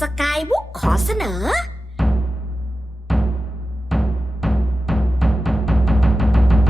สกายบุ๊กขอเสนอ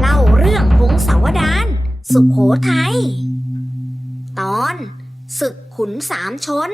เล่าเรื่องพงศาวดารสุขโขทัย ตอนศึกขุนสามชน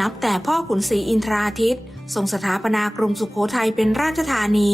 นับแต่พ่อขุนศรีอินทราทิตทรงสถาปนากรุงสุขโขทัยเป็นราชธานี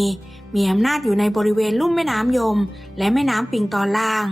มีอำนาจอยู่ในบริเวณลุ่มแม่น้ำยม และแม่น้ำปิงตอนล่าง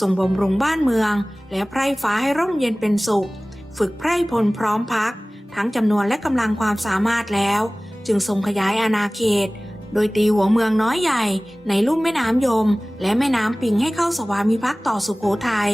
ทรงบ่มรุงบ้านเมือง และไพร่ฟ้าให้ร่มเย็นเป็นสุข ฝึกไพร่พลพร้อมพัก ทั้งจำนวนและกำลังความสามารถแล้ว จึงทรงขยายอาณาเขต โดยตีหัวเมืองน้อยใหญ่ ในลุ่มแม่น้ำยม และแม่น้ำปิงให้เข้าสวามิภักดิ์ต่อสุโขทัย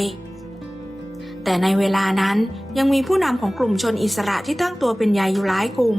แต่ในเวลานั้นยังมีผู้นำของกลุ่มชนอิสระที่ตั้งตัวเป็นใหญ่อยู่หลายกลุ่ม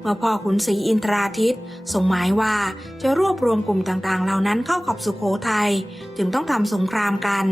เมื่อพ่อขุนศรีอินทราทิตส่งหมายว่าจะรวบรวมกลุ่มต่างๆ เหล่านั้นเข้ากับสุขโขทัยจึงต้องทำสงครามกัน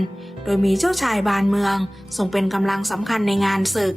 โดยมีเจ้าชายบานเมืองทรงเป็นกำลังสำคัญในงานศึก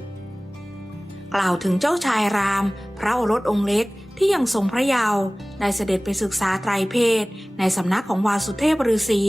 กล่าวถึงเจ้าชายราม พระโอรสองค์เล็กที่ยังทรงพระเยาว์ได้เสด็จไปศึกษาไตรเพศ ในสำนักของวาสุเทพฤาษี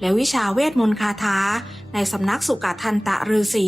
และวิชาเวทมนต์คาถา ในสำนักสุกทันตะฤาษี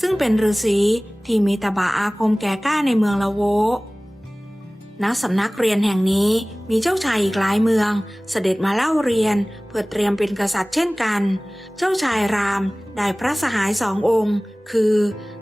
ซึ่งเป็นฤาษีที่มีตบะอาคมแก่กล้าในเมืองละโว ณสำนักเรียนแห่งนี้มีเจ้าชายอีกหลายเมือง เสด็จมาเล่าเรียนเพื่อเตรียมเป็นกษัตริย์เช่นกัน เจ้าชายรามได้พระสหายสององค์ คือ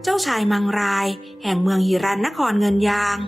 เจ้าชายมังราย แห่งเมืองหิรันนครเงินยาง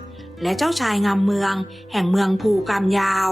และเจ้าชายงามเมือง แห่งเมืองภูกามยาว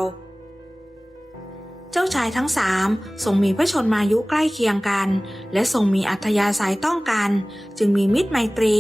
เจ้าชายทั้งสามทรงมีพระชนมายุใกล้เคียงกัน และทรงมีอัธยาศัยต้องกัน จึงมีมิตรไมตรี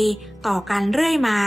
ต่อกันเรื่อยมา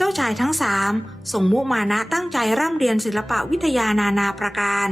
เจ้าชายทั้งสามส่งมุมานะตั้งใจร่ำเรียนศิลปะวิทยานานาประการ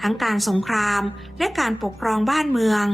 ทั้งการสงครามและการปกครองบ้านเมือง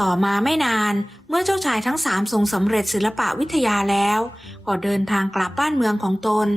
ต่อมาไม่นานเมื่อเจ้าชายทั้งสามทรงสำเร็จศิลปะวิทยาแล้ว ก็เดินทางกลับบ้านเมืองของตน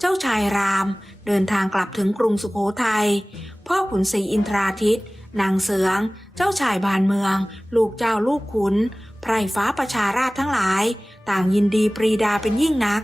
เจ้าชายราม เดินทางกลับถึงกรุงสุโขทัยพ่อขุนศรีอินทราทิตนางเสือง เจ้าชายบานเมือง ลูกเจ้าลูกขุน ไพร่ฟ้าประชาราชทั้งหลาย ต่างยินดีปรีดาเป็นยิ่งนัก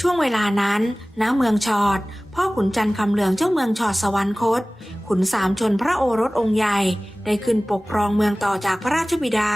ช่วงเวลานั้นณเมืองชอด พ่อขุนจันทร์คำเหลืองเจ้าเมืองชอดสวรรคต ขุนสามชนพระโอรสองค์ใหญ่ ได้ขึ้นปกครองเมืองต่อจากพระราชบิดา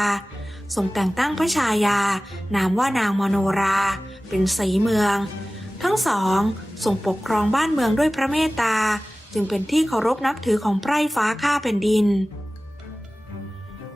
ทรงแต่งตั้งพระชายา นามว่านางมโนรา เป็นสีเมือง ทั้งสองทรงปกครองบ้านเมืองด้วยพระเมตตา จึงเป็นที่เคารพนับถือของไพร่ฟ้าข้าแผ่นดิน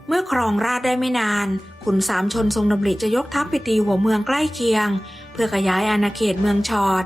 เมื่อครองราชได้ไม่นาน ขุนสามชนทรงดำริจะยกทัพไปตีหัวเมืองใกล้เคียง เพื่อขยายอาณาเขตเมืองชอด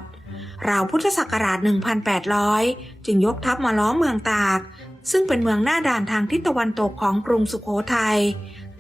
ราวพุทธศักราช 1800 จึงยกทัพมาล้อมเมืองตาก ซึ่งเป็นเมืองหน้าด่านทางทิศตะวันตกของกรุงสุโขทัย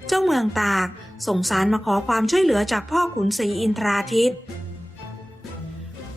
เจ้าเมืองตากส่งสารมาขอความช่วยเหลือจากพ่อขุนศรีอินทราทิต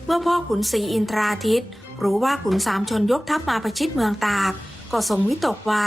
เมื่อพ่อขุนศรีอินทราทิตรู้ว่าขุนสามชนยกทัพมาประชิดเมืองตาก ก็ทรงวิตกว่า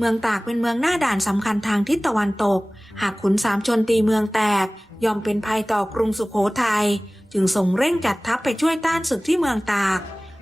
เมืองตากเป็นเมืองหน้าด่านสำคัญทางทิศตะวันตก หากขุนสามชนตีเมืองแตก ย่อมเป็นภัยต่อกรุงสุโขทัย จึงส่งเร่งจัดทัพไปช่วยต้านศึกที่เมืองตาก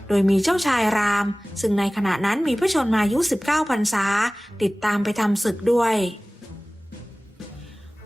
โดยมีเจ้าชายราม ซึ่งในขณะนั้นมีพระชนมายุ 19พรรษา ติดตามไปทำศึกด้วย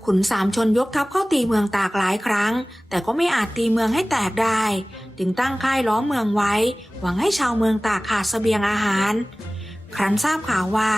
ขุนสามชนยกทัพเข้าตีเมืองตากหลายครั้ง แต่ก็ไม่อาจตีเมืองให้แตกได้ จึงตั้งค่ายล้อมเมืองไว้ หวังให้ชาวเมืองตากขาดเสบียงอาหาร ครั้นทราบข่าวว่า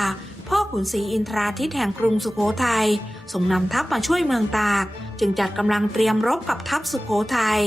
พ่อขุนศรีอินทราทิตแห่งกรุงสุโขทัยส่งนำทัพมาช่วยเมืองตาก จึงจัดกำลังเตรียมรบกับทัพสุโขทัย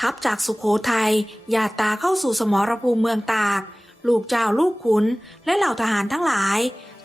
ทัพจากสุโขทัยหยาดตาเข้าสู่สมรภูมิเมืองตาก ลูกเจ้าลูกขุนและเหล่าทหารทั้งหลาย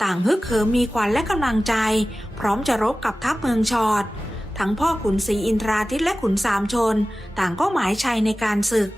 ต่างฮึกเหิมมีขวัญและกำลังใจ พร้อมจะรบกับทัพเมืองชอด ทั้งพ่อขุนศรีอินทราทิตและขุนสามชน ต่างก็หมายชัยในการศึก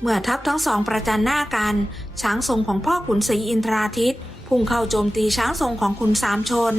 เมื่อทัพทั้งสองประจันหน้ากัน ช้างทรงของพ่อขุนศรีอินทราทิตพุ่งเข้าโจมตีช้างทรงของขุนสามชน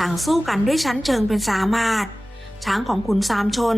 ต่างสู้กันด้วยชั้นเชิงเป็นสามารถ ช้างของขุนสามชน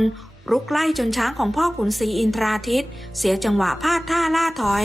รุกไล่จนช้างของพ่อขุนศรีอินทราทิตเสียจังหวะพลาดท่าล่าถอย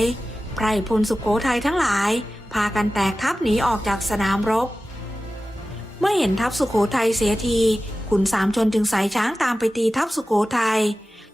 ไพรพลสุโขทัยทั้งหลาย พากันแตกทัพหนีออกจากสนามรบ เมื่อเห็นทัพสุโขทัยเสียที ขุนสามชนจึงใส่ช้างตามไปตีทัพสุโขทัย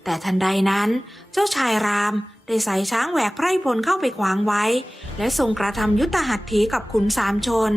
แต่ทันใดนั้น เจ้าชายราม ได้ใส่ช้างแหวกไพร่พลเข้าไปขวางไว้ และทรงกระทำยุทธหัตถีกับขุนสามชน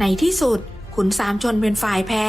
ในที่สุดขุนสามชนเป็นฝ่ายแพ้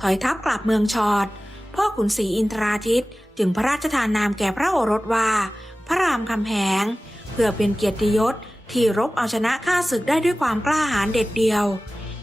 ถอยทัพกลับเมืองชอด พ่อขุนศรีอินทราทิตจึงพระราชทานนามแก่พระโอรสว่า พระรามคำแหง เพื่อเป็นเกียรติยศที่รบเอาชนะข้าศึกได้ด้วยความกล้าหาญเด็ดเดียว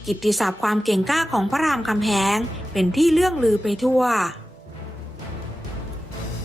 กิตติศัพท์ความเก่งกล้าของพระรามคำแหงเป็นที่เลื่องลือไปทั่ว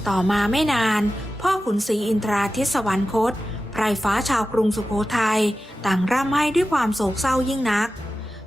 ต่อมาไม่นาน พ่อขุนศรีอินทราทิตสวรรคตไพรฟ้าชาวกรุงสุโขทัยต่างร่ำไห้ด้วยความโศกเศร้ายิ่งนัก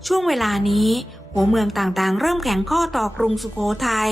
ช่วงเวลานี้ หัวเมืองต่างๆ เริ่มแข็งข้อต่อกรุงสุโขทัย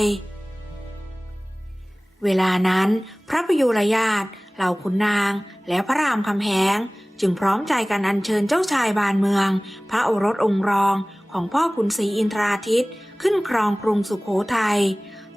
เวลานั้น พระประยุรญาติเหล่าขุนนาง และพระรามคำแหง จึงพร้อมใจกันอัญเชิญเจ้าชายบานเมือง พระโอรสองค์รองของพ่อขุนศรีอินทราทิตขึ้นครองกรุงสุโขทัย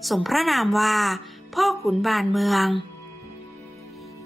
สมพระนามว่า พ่อขุนบานเมือง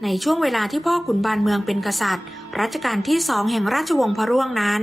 ในช่วงเวลาที่พ่อขุนบานเมืองเป็นกษัตริย์ รัชกาลที่สองแห่งราชวงศ์พระร่วงนั้น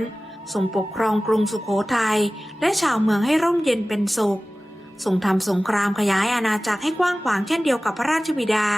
ทรงปกครองกรุงสุโขทัยและชาวเมืองให้ร่มเย็นเป็นสุขทรงทำสงครามขยายอาณาจักรให้กว้างขวางเช่นเดียวกับพระราชบิดา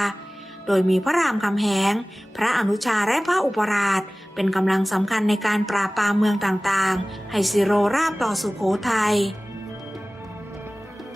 โดยมีพระรามคำแหง พระอนุชาและพระอุปราช เป็นกำลังสำคัญในการปราบปรามเมืองต่างๆ ให้สิโรราบต่อสุโขทัย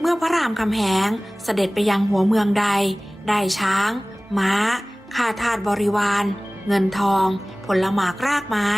เมื่อพระรามคำแหงเสด็จไปยังหัวเมืองใด ได้ช้าง ม้า ข้าทาสบริวาร เงินทอง ผลหมากรากไม้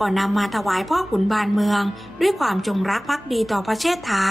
ก็นำมาถวายพ่อขุนบานเมือง ด้วยความจงรักภักดีต่อพระเชษฐา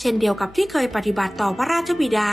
เช่นเดียวกับที่เคยปฏิบัติต่อพระราชบิดา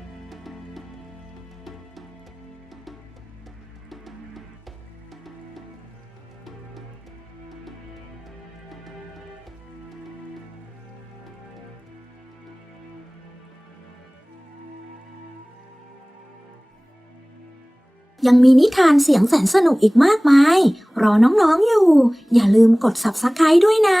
ยังมีนิทานเสียงแสนสนุกอีกมากมาย รอน้องๆอยู่ อย่าลืมกด subscribe ด้วยนะ